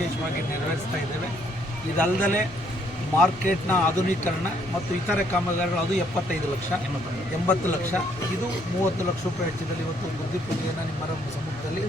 ವಿಶೇಷವಾಗಿ ನೆರವೇರಿಸ್ತಾ ಇದ್ದೇವೆ. ಇದಲ್ಲದೆ ಮಾರ್ಕೆಟ್ನ ಆಧುನೀಕರಣ ಮತ್ತು ಇತರೆ ಕಾಮಗಾರಿಗಳು, ಅದು ಎಪ್ಪತ್ತೈದು ಲಕ್ಷ, ಎಂಬತ್ತು ಲಕ್ಷ. ಇದು ಮೂವತ್ತು ಲಕ್ಷ ರೂಪಾಯಿ ವೆಚ್ಚದಲ್ಲಿ ಇವತ್ತು ಬುದ್ಧಿ ಪೂಜೆಯನ್ನು ನಿಮ್ಮರ ಸಮ್ಮುಖದಲ್ಲಿ,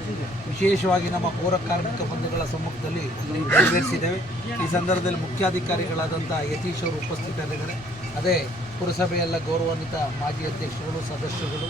ವಿಶೇಷವಾಗಿ ನಮ್ಮ ಪೌರ ಕಾರ್ಮಿಕ ಬಂಧುಗಳ ಸಮ್ಮುಖದಲ್ಲಿ ನೆರವೇರಿಸಿದ್ದೇವೆ. ಈ ಸಂದರ್ಭದಲ್ಲಿ ಮುಖ್ಯಾಧಿಕಾರಿಗಳಾದಂಥ ಯತೀಶ್ ಅವರು ಉಪಸ್ಥಿತರಿದ್ದಾರೆ. ಅದೇ ಪುರಸಭೆಯೆಲ್ಲ ಗೌರವಾನ್ವಿತ ಮಾಜಿ ಅಧ್ಯಕ್ಷರುಗಳು, ಸದಸ್ಯರುಗಳು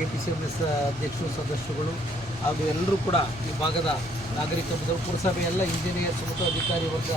A P C M S ಅಧ್ಯಕ್ಷರು, ಸದಸ್ಯರುಗಳು ಹಾಗೂ ಎಲ್ಲರೂ ಕೂಡ ಈ ಭಾಗದ ನಾಗರಿಕ ಪುರಸಭೆ ಎಲ್ಲ ಇಂಜಿನಿಯರ್ಸ್ ಮತ್ತು ಅಧಿಕಾರಿ ವರ್ಗ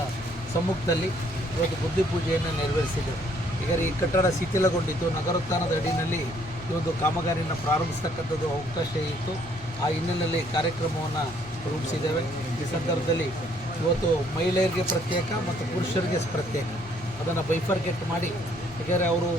ಸಮ್ಮುಖದಲ್ಲಿ ಇವತ್ತು ಬುದ್ಧಿ ಪೂಜೆಯನ್ನು ನೆರವೇರಿಸಿದ್ದೇವೆ ಈಗ ಈ ಕಟ್ಟಡ ಶಿಥಿಲಗೊಂಡಿತ್ತು. ನಗರೋತ್ಥಾನದ ಅಡಿನಲ್ಲಿ ಈ ಒಂದು ಕಾಮಗಾರಿಯನ್ನು ಪ್ರಾರಂಭಿಸ್ತಕ್ಕಂಥದ್ದು ಅವಕಾಶ ಇತ್ತು. ಆ ಹಿನ್ನೆಲೆಯಲ್ಲಿ ಕಾರ್ಯಕ್ರಮವನ್ನು ರೂಪಿಸಿದ್ದೇವೆ. ಈ ಸಂದರ್ಭದಲ್ಲಿ ಇವತ್ತು ಮಹಿಳೆಯರಿಗೆ ಪ್ರತ್ಯೇಕ ಮತ್ತು ಪುರುಷರಿಗೆ ಪ್ರತ್ಯೇಕ. ಅದನ್ನು ಬೈಫರ್ಗೆಟ್ ಮಾಡಿ ಯಾಕೆಂದರೆ ಅವರು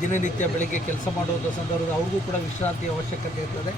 ದಿನನಿತ್ಯ ಬೆಳಿಗ್ಗೆ ಕೆಲಸ ಮಾಡುವಂಥ ಸಂದರ್ಭದಲ್ಲಿ ಅವ್ರಿಗೂ ಕೂಡ ವಿಶ್ರಾಂತಿ ಅವಶ್ಯಕತೆ ಇರ್ತದೆ.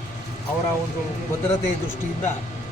ಅವರ ಒಂದು ಭದ್ರತೆಯ ದೃಷ್ಟಿಯಿಂದ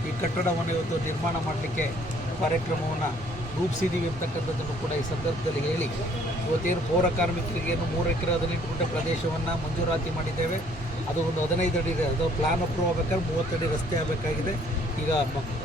ಈ ಕಟ್ಟಡವನ್ನು ಇವತ್ತು ನಿರ್ಮಾಣ ಮಾಡಲಿಕ್ಕೆ ಕಾರ್ಯಕ್ರಮವನ್ನು ರೂಪಿಸಿದ್ದೀವಿ ಅಂತಕ್ಕಂಥದ್ದನ್ನು ಕೂಡ ಈ ಸಂದರ್ಭದಲ್ಲಿ ಹೇಳಿ, ಇವತ್ತೇನು ಪೌರ ಕಾರ್ಮಿಕರಿಗೆ ಏನು ಮೂರು ಎಕರೆ ಹದಿನೆಂಟು ಗುಂಟೆ ಪ್ರದೇಶವನ್ನು ಮಂಜೂರಾತಿ ಮಾಡಿದ್ದೇವೆ. ಅದು ಒಂದು ಹದಿನೈದು ಅಡಿ ಇದೆ. ಅದು ಪ್ಲಾನ್ ಅಪ್ರೂವ್ ಆಗಬೇಕಾದ್ರೆ ಮೂವತ್ತಡಿ ರಸ್ತೆ ಆಗಬೇಕಾಗಿದೆ. ಈಗ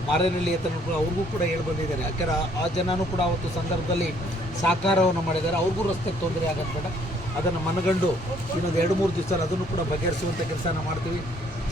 ಮಾರೇನಹಳ್ಳಿ ಹತ್ರ ಕೂಡ ಅವ್ರಿಗೂ ಕೂಡ ಹೇಳಿ ಬಂದಿದ್ದಾರೆ. ಯಾಕಂದ್ರೆ ಆ- ಜನನೂ ಕೂಡ ಅವತ್ತು ಸಂದರ್ಭದಲ್ಲಿ ಸಾಕಾರವನ್ನು ಮಾಡಿದ್ದಾರೆ. ಅವ್ರಿಗೂ ರಸ್ತೆ ತೊಂದರೆ ಆಗತ್ತೆ ಅದನ್ನು ಮನಗಂಡು ಇನ್ನೊಂದು ಎರಡು ಮೂರು ದಿವಸ ಅದನ್ನು ಕೂಡ ಬಗೆಹರಿಸುವಂಥ ಕೆಲಸನ ಮಾಡ್ತೀವಿ.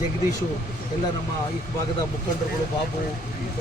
ಜಗದೀಶು, ಎಲ್ಲ ನಮ್ಮ ಈ ಭಾಗದ ಮುಖಂಡರುಗಳು, ಬಾಬು,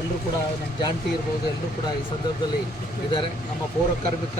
ಎಲ್ಲರೂ ಕೂಡ ನಮ್ಮ ಜಾಂಟಿ ಇರ್ಬೋದು, ಎಲ್ಲರೂ ಕೂಡ ಈ ಸಂದರ್ಭದಲ್ಲಿ ಇದ್ದಾರೆ. ನಮ್ಮ ಪೌರ ಕಾರ್ಮಿಕ,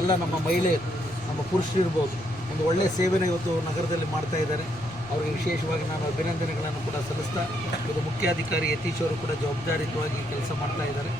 ಎಲ್ಲ ನಮ್ಮ ಮಹಿಳೆಯರು ನಮ್ಮ ಪುರುಷರು ಇರ್ಬೋದು, ಒಂದು ಒಳ್ಳೆಯ ಸೇವೆನ ಇವತ್ತು ನಗರದಲ್ಲಿ ಮಾಡ್ತಾ ಇದ್ದಾರೆ. ಅವರಿಗೆ ವಿಶೇಷವಾಗಿ ನಾನು ಅಭಿನಂದನೆಗಳನ್ನು ಕೂಡ ಸಲ್ಲಿಸ್ತಾ, ಇದು ಮುಖ್ಯಾಧಿಕಾರಿ ಯತೀಶ್ ಅವರು ಕೂಡ ಜವಾಬ್ದಾರಿಯುತವಾಗಿ ಕೆಲಸ ಮಾಡ್ತಾ ಇದ್ದಾರೆ.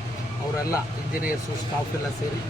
ಅವರೆಲ್ಲ ಇಂಜಿನಿಯರ್ಸು ಸ್ಟಾಫ್ ಎಲ್ಲ ಸೇರಿ,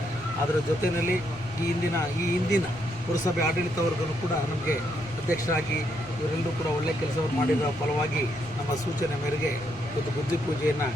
ಅದರ ಜೊತೆಯಲ್ಲಿ ಈ ಹಿಂದಿನ ಈ ಹಿಂದಿನ ಪುರಸಭೆ ಆಡಳಿತ ವರ್ಗನೂ ಕೂಡ ನಮಗೆ ಅಧ್ಯಕ್ಷರಾಗಿ ಇವರೆಲ್ಲರೂ ಕೂಡ ಒಳ್ಳೆ ಕೆಲಸವನ್ನು ಮಾಡಿದ ಫಲವಾಗಿ ನಮ್ಮ ಸೂಚನೆ ಮೇರೆಗೆ ಒಂದು ಬುದ್ಧಿ ಪೂಜೆಯನ್ನು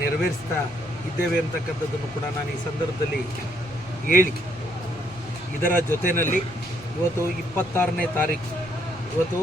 ನೆರವೇರಿಸ್ತಾ ಇದ್ದೇವೆ ಅಂತಕ್ಕಂಥದ್ದನ್ನು ಕೂಡ ನಾನು ಈ ಸಂದರ್ಭದಲ್ಲಿ ಹೇಳಿ. ಇದರ ಜೊತೆಯಲ್ಲಿ ಇವತ್ತು ಇಪ್ಪತ್ತಾರನೇ ತಾರೀಕು ಇವತ್ತು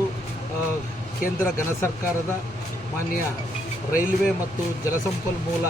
ಕೇಂದ್ರ ಘನ ಸರ್ಕಾರದ ಮಾನ್ಯ ರೈಲ್ವೆ ಮತ್ತು ಜಲಸಂಪನ್ಮೂಲ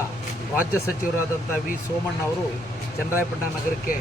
ರಾಜ್ಯ ಸಚಿವರಾದಂಥ ವಿ ಸೋಮಣ್ಣ ಅವರು ಚನ್ನರಾಯಪಟ್ಟಣ ನಗರಕ್ಕೆ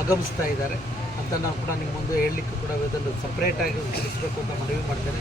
ಆಗಮಿಸ್ತಾ ಇದ್ದಾರೆ. ಅಂತ ನಾವು ಕೂಡ ನಿಮ್ಮ ಮುಂದೆ ಹೇಳಲಿಕ್ಕೆ ಕೂಡ ಇದನ್ನು ಸಪ್ರೇಟಾಗಿ ತಿಳಿಸಬೇಕು ಅಂತ ಮನವಿ ಮಾಡ್ತೇನೆ.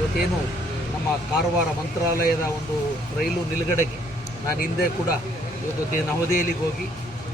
ಇವತ್ತೇನು ನಮ್ಮ ಕಾರವಾರ ಮಂತ್ರಾಲಯದ ಒಂದು ರೈಲು ನಿಲುಗಡೆಗೆ ನಾನು ಹಿಂದೆ ಕೂಡ ಇವತ್ತು ನವದೆಹಲಿಗೆ ಹೋಗಿ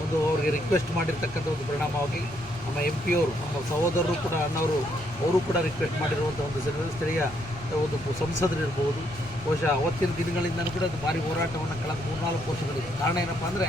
ಒಂದು ಅವ್ರಿಗೆ ರಿಕ್ವೆಸ್ಟ್ ಮಾಡಿರ್ತಕ್ಕಂಥ ಒಂದು ಪರಿಣಾಮವಾಗಿ ನಮ್ಮ ಎಂ ಪಿ ಅವರು, ನಮ್ಮ ಸಹೋದರರು ಕೂಡ, ಅಣ್ಣವರು, ಅವರು ಕೂಡ ರಿಕ್ವೆಸ್ಟ್ ಮಾಡಿರುವಂಥ ಒಂದು ಸ್ಥಳೀಯ- ಒಂದು ಸಂಸದರಿರ್ಬೋದು ಬಹುಶಃ ಅವತ್ತಿನ ದಿನಗಳಿಂದಲೂ ಕೂಡ ಅದು ಭಾರಿ ಹೋರಾಟವನ್ನು ಕಳೆದ ಮೂರ್ನಾಲ್ಕು ವರ್ಷಗಳಿದೆ. ಕಾರಣ ಏನಪ್ಪ ಅಂದರೆ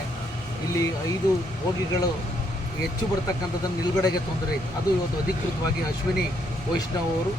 ಇಲ್ಲಿ ಐದು ಬೋಗಿಗಳು ಹೆಚ್ಚು ಬರ್ತಕ್ಕಂಥದ್ದನ್ನು ನಿಲುಗಡೆಗೆ ತೊಂದರೆ ಇತ್ತು ಅದು ಇವತ್ತು ಅಧಿಕೃತವಾಗಿ ಅಶ್ವಿನಿ ವೈಷ್ಣವ್ ಅವರು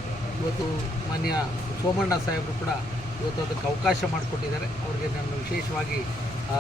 ಇವತ್ತು ಮಾನ್ಯ ಸೋಮಣ್ಣ ಸಾಹೇಬರು ಕೂಡ ಇವತ್ತು ಅದಕ್ಕೆ ಅವಕಾಶ ಮಾಡಿಕೊಟ್ಟಿದ್ದಾರೆ. ಅವರಿಗೆ ನಾನು ವಿಶೇಷವಾಗಿ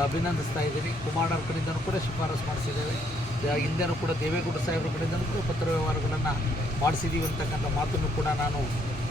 ಅಭಿನಂದಿಸ್ತಾ ಇದ್ದೀನಿ. ಕುಮಾರವ್ರ ಕಡೆಯಿಂದನೂ ಕೂಡ ಶಿಫಾರಸು ಮಾಡಿಸಿದ್ದೇವೆ ದ- ಹಿಂದೆನೂ ಕೂಡ ದೇವೇಗೌಡ ಸಾಹೇಬ್ರ ಕಡೆಯಿಂದನೂ ಕೂಡ ಪತ್ರ ವ್ಯವಹಾರಗಳನ್ನು ಮಾಡಿಸಿದ್ದೀವಿ ಅಂತಕ್ಕಂಥ ಮಾತನ್ನು ಕೂಡ ನಾನು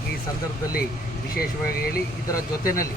ಈ ಸಂದರ್ಭದಲ್ಲಿ ವಿಶೇಷವಾಗಿ ಹೇಳಿ, ಇದರ ಜೊತೆಯಲ್ಲಿ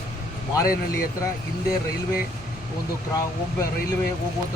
ಮಾರೇನಹಳ್ಳಿ ಹತ್ರ ಹಿಂದೆ ರೈಲ್ವೆ ಒಂದು ಕ್ರಾ, ಒಬ್ಬ ರೈಲ್ವೆ ಹೋಗುವಂಥ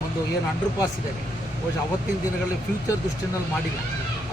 ಒಂದು ಏನು ಅಂಡರ್ ಪಾಸ್ ಇದೆ. ಬಹುಶಃ ಅವತ್ತಿನ ದಿನಗಳಲ್ಲಿ ಫ್ಯೂಚರ್ ದೃಷ್ಟಿನಲ್ಲಿ ಮಾಡಿಲ್ಲ.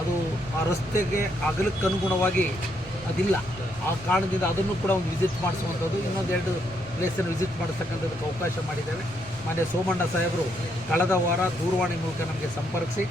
ಅದು ಆ ರಸ್ತೆಗೆ ಅಗಲಕ್ಕೆ ಅನುಗುಣವಾಗಿ ಅದಿಲ್ಲ. ಆ ಕಾರಣದಿಂದ ಅದನ್ನು ಕೂಡ ಒಂದು ವಿಸಿಟ್ ಮಾಡಿಸುವಂಥದ್ದು, ಇನ್ನೊಂದು ಎರಡು ಪ್ಲೇಸನ್ನು ವಿಸಿಟ್ ಮಾಡಿಸ್ತಕ್ಕಂಥದ್ದಕ್ಕೆ ಅವಕಾಶ ಮಾಡಿದ್ದೇವೆ ಮಾನ್ಯ ಸೋಮಣ್ಣ ಸಾಹೇಬರು, ಕಳೆದ ವಾರ ದೂರವಾಣಿ ಮೂಲಕ ನಮಗೆ ಸಂಪರ್ಕಿಸಿ,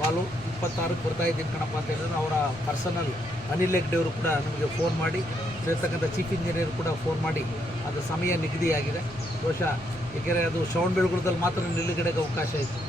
ಬಾಲು ಇಪ್ಪತ್ತಾರಕ್ಕೆ ಬರ್ತಾ ಇದ್ದೀನಿ ಕಣಪ್ಪ ಅಂತ ಹೇಳಿದ್ರೆ. ಅವರ ಪರ್ಸನಲ್ ಅನಿಲ್ ಅವರು ಕೂಡ ನಮಗೆ ಫೋನ್ ಮಾಡಿ, ಸೇರ್ತಕ್ಕಂಥ ಚೀಫ್ ಇಂಜಿನಿಯರ್ ಕೂಡ ಫೋನ್ ಮಾಡಿ, ಅದು ಸಮಯ ನಿಗದಿಯಾಗಿದೆ. ಬಹುಶಃ ಏಕೆಂದರೆ ಅದು ಶ್ರವಣಬೆಳಗೊಳದಲ್ಲಿ ಮಾತ್ರ ನಿಲುಗಡೆಗೆ ಅವಕಾಶ ಇತ್ತು.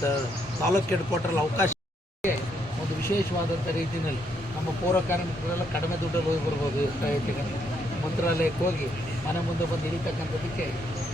ತ- ತಾಲೂಕು ಹೆಡ್ ಕ್ವಾರ್ಟ್ರಲ್ಲಿ ಅವಕಾಶ ಒಂದು ವಿಶೇಷವಾದಂಥ ರೀತಿಯಲ್ಲಿ ನಮ್ಮ ಪೌರ ಕಾರ್ಮಿಕರೆಲ್ಲ ಕಡಿಮೆ ದುಡ್ಡಲ್ಲಿ ಹೋಗಿ ಬರ್ಬೋದು ಮಂತ್ರಾಲಯಕ್ಕೆ ಹೋಗಿ ಮನೆ ಮುಂದೆ ಬಂದು ಇಳಿತಕ್ಕಂಥದ್ದಕ್ಕೆ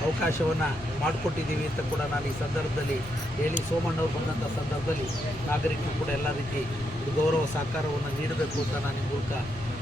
ಅವಕಾಶವನ್ನು ಮಾಡಿಕೊಟ್ಟಿದ್ದೀವಿ ಅಂತ ಕೂಡ ನಾನು ಈ ಸಂದರ್ಭದಲ್ಲಿ ಹೇಳಿ ಸೋಮಣ್ಣವ್ರು ಬಂದಂಥ ಸಂದರ್ಭದಲ್ಲಿ ನಾಗರಿಕರು ಕೂಡ ಎಲ್ಲ ರೀತಿ ಗೌರವ ಸಹಕಾರವನ್ನು ನೀಡಬೇಕು ಅಂತ ನಾನು ಈ ಮೂಲಕ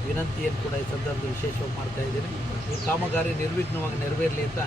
ವಿನಂತಿಯನ್ನು ಕೂಡ ಈ ಸಂದರ್ಭದಲ್ಲಿ ವಿಶೇಷವಾಗಿ ಮಾಡ್ತಾ ಇದ್ದೀನಿ. ಈ ಕಾಮಗಾರಿ ನಿರ್ವಿಘ್ನವಾಗಿ ನೆರವೇರಲಿ ಅಂತ